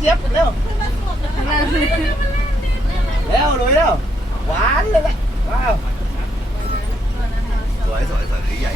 เจี๊ยบเร็วเร็วลุยเร็วหวานเลยแหละว้าวสวยสวยสวยใหญ่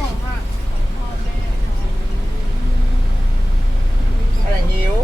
อะไรงิ้ว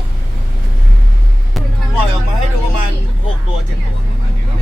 ปล่อยออกมาให้ดูประมาณ6ตัว7ตัวประมาณนี้ครับ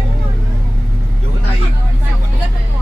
อยู่ข้างในอีก10กว่าตัว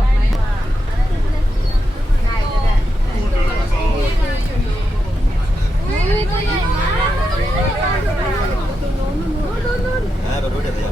อ่าเราดูเดี๋ยวเดี๋ยว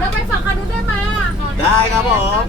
แล้วไปฝั่งคันนู้นได้ไหมอะได้ครับผม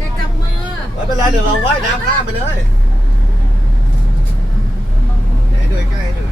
อยากจับมือไม่เป็นไรเดี๋ยวเราว่ายน้ำข้ามไปเลยเดี๋ยวให้ดูใกล้ๆให้ดู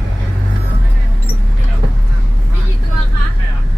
มีกี่ตัวคะ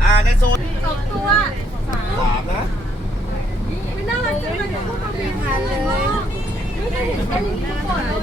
อ่าในโซนสองตัวสามนะไม่น่ารักจังเลยพูดมาเป็นพันเลยไม่เคยเห็นกันอย่างนี้มาก่อนเลย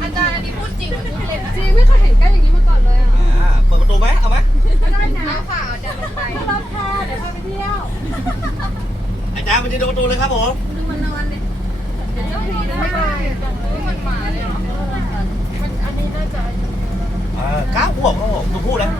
อาจารย์อันนี้พูดจริงหรือพูดเล่นจริงไม่เคยเห็นกันอย่างนี้มาก่อนเลยอะอ่าเปิดประตูไหมเอาไหม ได้นะค่ะเดินไปรับค่ะเดี๋ยวพาไปเที่ยวอาจารย์มันจะดูประตูเลยครับผมดูมันนอนเลยเดี๋ยวเจ้าพีได้มันหมาเลยเหรอมันอันนี้น่าจะอ่าเก้าขวบครับผมตัวผู้นะ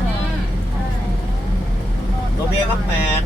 ตัวเมียครับแปด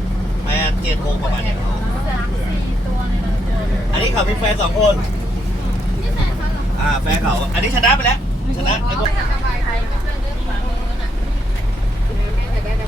แปดเจ็ดหกประมาณเนี้ยครับสามสี่ตัวเลยนะเจออันนี้เขามีแฟนสองคนนี่แสนเขาเหรออ่าแฟนเขาอันนี้ชนะไปแล้วชนะไอ้ตัว สบายใจไม่เจอเรื่องฝั่งนู้นอะ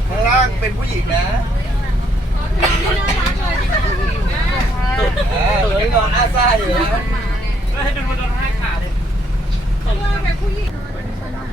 ข้างล่างเป็นผู้หญิงนะไม่น่ารักเลยที่เป็นผู้หญิงอะอ่าตัวนี้นอนอาซ่าอยู่นะให้เป็นคนโดนให้ขาดเลยเพราะว่าเป็นผู้หญิง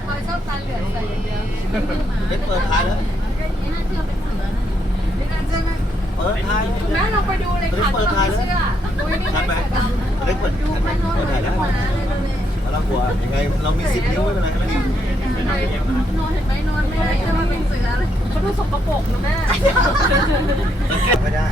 คอยชอบตาเหลืองใส่อย่างเดียวเป็นเปิดท้ายแล้วไม่น่าเชื่อเป็นเสือนะไม่น่าเชื่อนะเปิดท้ายแม่เราไปดูเลยค่ะเราไม่เชื่ออุ้ยนี่ทันไหมไม่เสือดำเล็กเปิดดูทันไหมมันนอนเปิดเหมืถ่าอยนแล้วหมาเลยดูเลยเรากลัวยังไงเรามีสิบนิ้วไม่เป็นไรครับพี่ นอนเห็นไหมนอนไม่ได้เชื่อว่าเป็นเสือเลยเขาดูสกปรกนะแม่ไม่ได้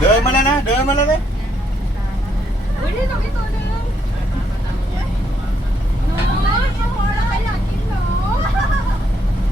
เดินมาแล้วนะ เดินมาแล้วเลยอุ้ยนี่ตรงนี้ตัวนึงหนูข้าวโพดอะไรอยากกินหนู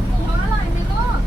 หนูอร่อยไหมลูก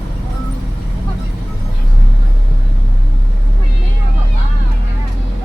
แม่บอกว่า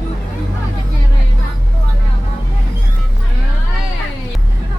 ดูดูน่าจะเกเรนะตัวแล้วเฮ้ย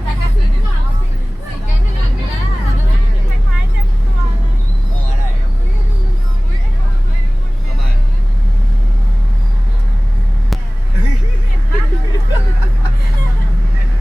แต่กระสีนี่หว่าสีสีแก้มที่หลังนี่แหละคล้ายๆเต็มตัวเลย มองอะไรทำไม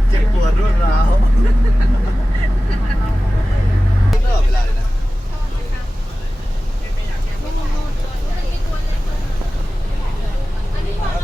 เจ็บปวดรวดร้าวเลิกเวลาเลยนะ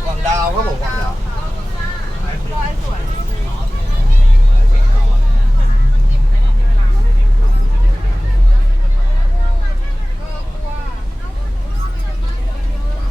กวางดาวครับผมกวางดาว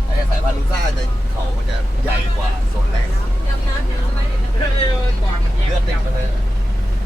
ไอ้สายพันธุ์ลูซ่าจะเขามันจะใหญ่กว่าโซนแรกเลือดติดมาเลย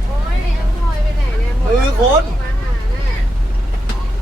โอ้ยน้องพลอยไปไหนเนี่ย มือ คนมา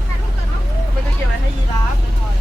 หาน่ะมันจะเก็บไว้ให้ยีราฟเป็นพลอย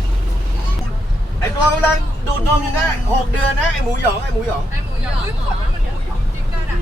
ไอ้ตัวกำลังดูดนมอยู่นะหกเดือนนะ ไอ้หมูหยองไอ้หมูหยอง ไอหมูหยองอุ้ยขนมันเหมือนหมูหยองจริงด้วยอะ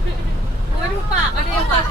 โอ้ยดูปากมันดิหวาน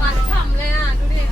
หวานฉ่ำเลยอะ ดูดิ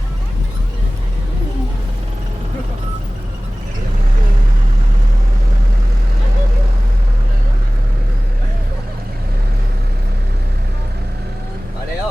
มาเดี๋ยว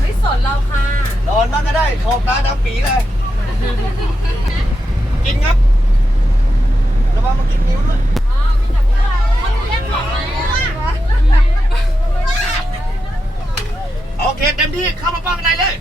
ไม่ส นเราค่ะนอนมากก็ได้ขอบตาดำปีเลย กินครับระวังมากินนิ้วด้วยอ๋อมีแต่พวกเราคนเรียกของอะไรอะโอเคเต็มที่เข้ามาป้องกันในเลย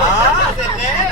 อ่าเสร็จแล้ว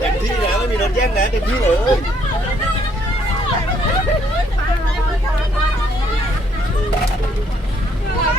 เต็มที่แล้วไม่มีรถแย่งนะเต็มที่เลย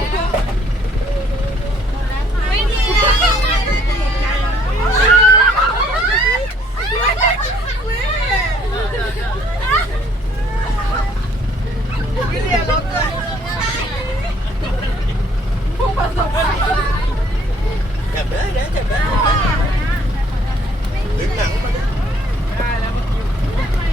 Yeah.